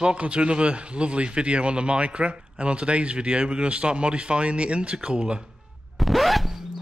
Welcome to another lovely video on the Micra and on today's video we're going to start modifying the intercooler.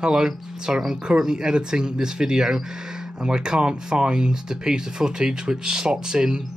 Hello, so I'm currently editing this video and I can't find the piece of footage which slots in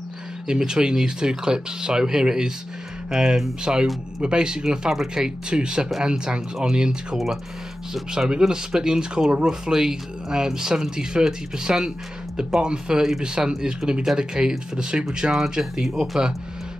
in between these two clips so here it is. Um, so we're basically going to fabricate two separate end tanks on the intercooler. So, so we're going to split the intercooler roughly 70-30%. Um, the bottom 30% is going to be dedicated for the supercharger. The upper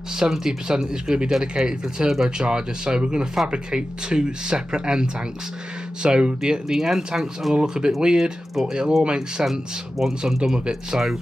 70% is going to be dedicated for the turbocharger. So we're going to fabricate two separate end tanks. So the, the end tanks are going to look a bit weird, but it'll all make sense once I'm done with it. So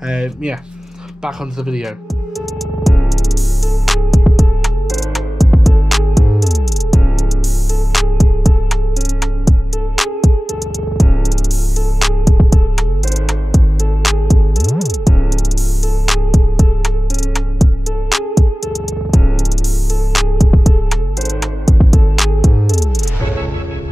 um, yeah, back onto the video.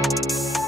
Right,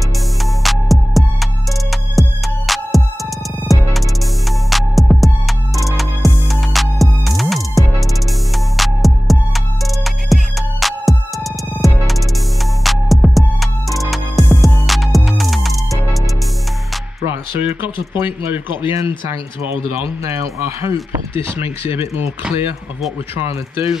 so we've got to the point where we've got the end tanks welded on. Now, I hope this makes it a bit more clear of what we're trying to do.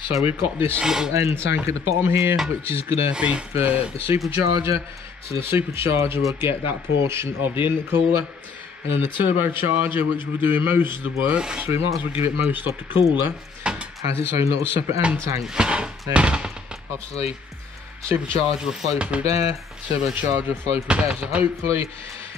So we've got this little end tank at the bottom here, which is going to be for the supercharger. So the supercharger will get that portion of the intercooler. And then the turbocharger, which will doing most of the work, so we might as well give it most of the cooler, has its own little separate end tank. Now, obviously, supercharger will flow through there, turbocharger will flow through there. So hopefully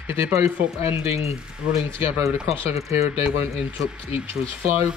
if they're both up ending running together over the crossover period they won't interrupt each other's flow.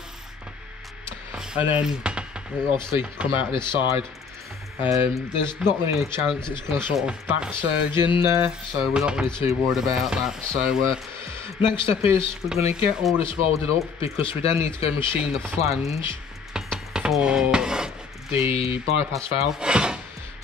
And then it'll obviously come out of this side. Um, there's not really a chance it's going to sort of back surge in there so we're not really too worried about that. So uh, next step is we're going to get all this welded up because we then need to go machine the flange for the bypass valve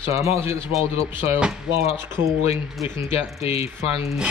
so I might as well get this welded up so while that's cooling we can get the flange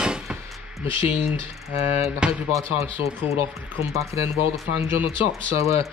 machined and hopefully by the time it's all cooled off we can come back and then weld the flange on the top. So uh,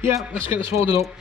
yeah, let's get this welded up.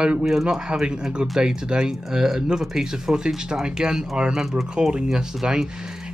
So we are not having a good day today. Uh, another piece of footage that again I remember recording yesterday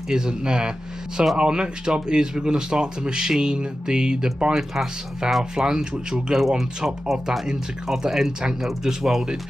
isn't there. So our next job is we're going to start to machine the the bypass valve flange, which will go on top of that inter of the end tank that we've just welded.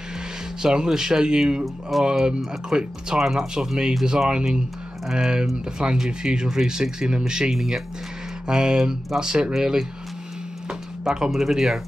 So I'm going to show you um, a quick time lapse of me designing um, the flange in Fusion 360 and then machining it. Um, that's it really. Back on with the video.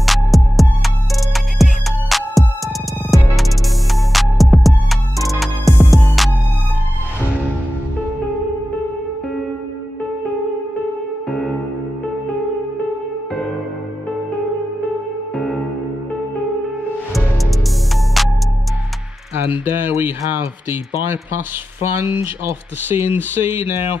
And there we have the bypass flange off the CNC. Now,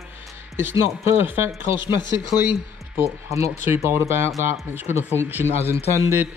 it's not perfect cosmetically, but I'm not too bothered about that. It's going to function as intended.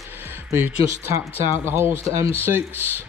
We've just tapped out the holes to M6.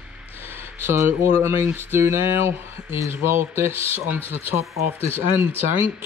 So all it remains to do now is weld this onto the top of this end tank.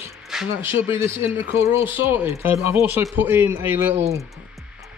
And that should be this intercooler all sorted. Um, I've also put in a little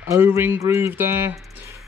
O-ring groove there.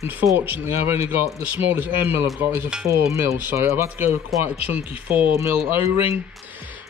Unfortunately, I've only got, the smallest end mill I've got is a 4 mil, so I've had to go with quite a chunky 4 mil O-ring,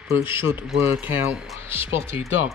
but it should work out spotty dog.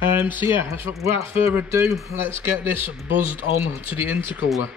Um, so yeah, without further ado, let's get this buzzed on to the intercooler.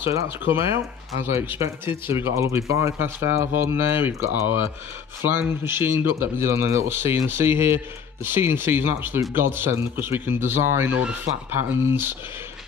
So that's come out as I expected. So we've got a lovely bypass valve on there. We've got our uh, flange machined up that we did on the little CNC here. The CNC is an absolute godsend because we can design all the flat patterns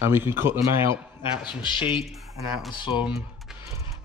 and we can cut them out, out of some sheet and out of some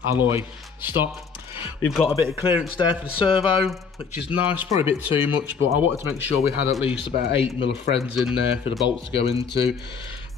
alloy stock. We've got a bit of clearance there for the servo, which is nice, probably a bit too much, but I wanted to make sure we had at least about eight mil of threads in there for the bolts to go into.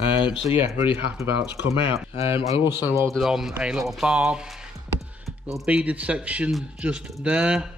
Um, so yeah, really happy about it's come out. Um, I also welded on a little barb, little beaded section just there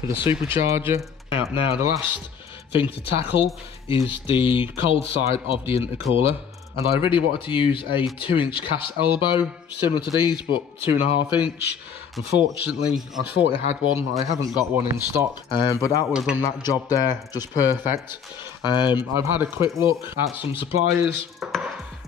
for the supercharger. Now, now the last thing to tackle is the cold side of the intercooler. And I really wanted to use a two inch cast elbow, similar to these, but two and a half inch. Unfortunately, I thought I had one. I haven't got one in stock, um, but that would have done that job there just perfect. Um, I've had a quick look at some suppliers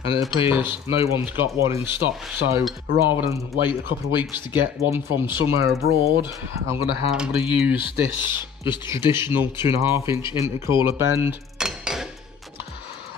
and it appears no one's got one in stock. So rather than wait a couple of weeks to get one from somewhere abroad, I'm gonna I'm gonna use this just traditional two and a half inch intercooler bend.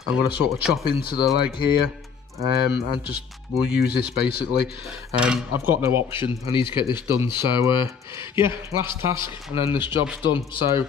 I'm gonna sort of chop into the leg here um, and just we'll use this basically. Um, I've got no option. I need to get this done. So uh, yeah, last task and then this job's done. So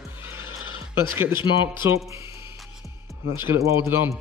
let's get this marked up let's get it welded on.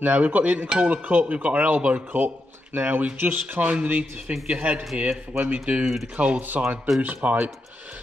Now we've got the intercooler cut, we've got our elbow cut. Now we just kind of need to think ahead here for when we do the cold side boost pipe.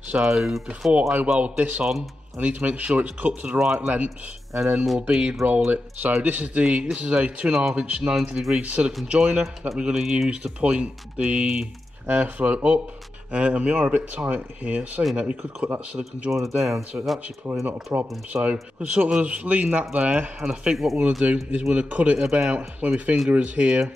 So before I weld this on, I need to make sure it's cut to the right length and then we'll bead roll it. So this is the this is a two and a half inch 90 degree silicon joiner that we're going to use to point the airflow up uh, and we are a bit tight here. Saying that, we could cut that silicon joiner down, so it's actually probably not a problem. So we'll sort of lean that there, and I think what we're going to do is we're going to cut it about where my finger is here.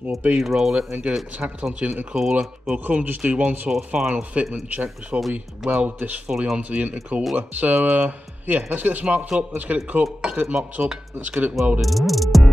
We'll bead roll it and get it tacked onto the intercooler. We'll come just do one sort of final fitment check before we weld this fully onto the intercooler. So uh, yeah, let's get this marked up, let's get it cut, let's get it mocked up, let's get it welded.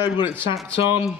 Go, we've got it tacked on.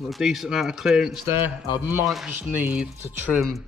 Got a decent amount of clearance there. I might just need to trim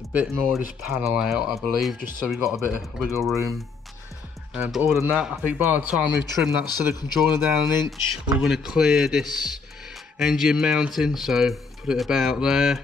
a bit more of this panel out, I believe, just so we've got a bit of wiggle room. Um, but other than that, I think by the time we've trimmed that silicon joiner down an inch, we're going to clear this engine mounting, so put it about there,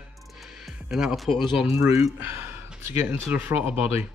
and that'll put us on route to get into the throttle body.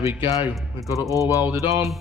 We go. We've got it all welded on.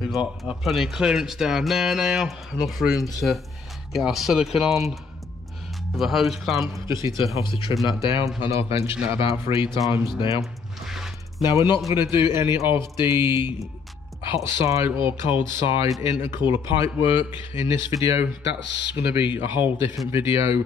We've got uh, plenty of clearance down there now. Enough room to get our silicon on with a hose clamp. Just need to obviously trim that down. I know I've mentioned that about three times now. Now we're not going to do any of the hot side or cold side intercooler pipe work. In this video that's going to be a whole different video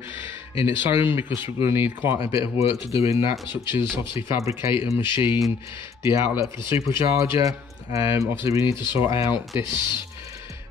in its own because we're going to need quite a bit of work to do in that such as obviously fabricate and machine the outlet for the supercharger. Um, obviously we need to sort out this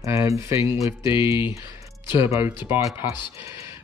um, thing with the turbo to bypass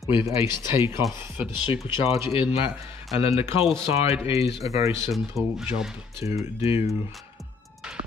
with a takeoff for the supercharger inlet and then the cold side is a very simple job to do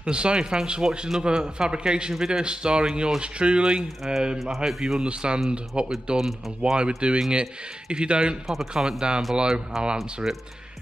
and so thanks for watching another fabrication video starring yours truly. Um, I hope you understand what we've done and why we're doing it. If you don't pop a comment down below. I'll answer it.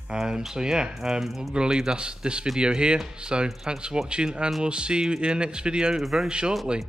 Um, so yeah um, we're going to leave this, this video here. So thanks for watching and we'll see you in the next video very shortly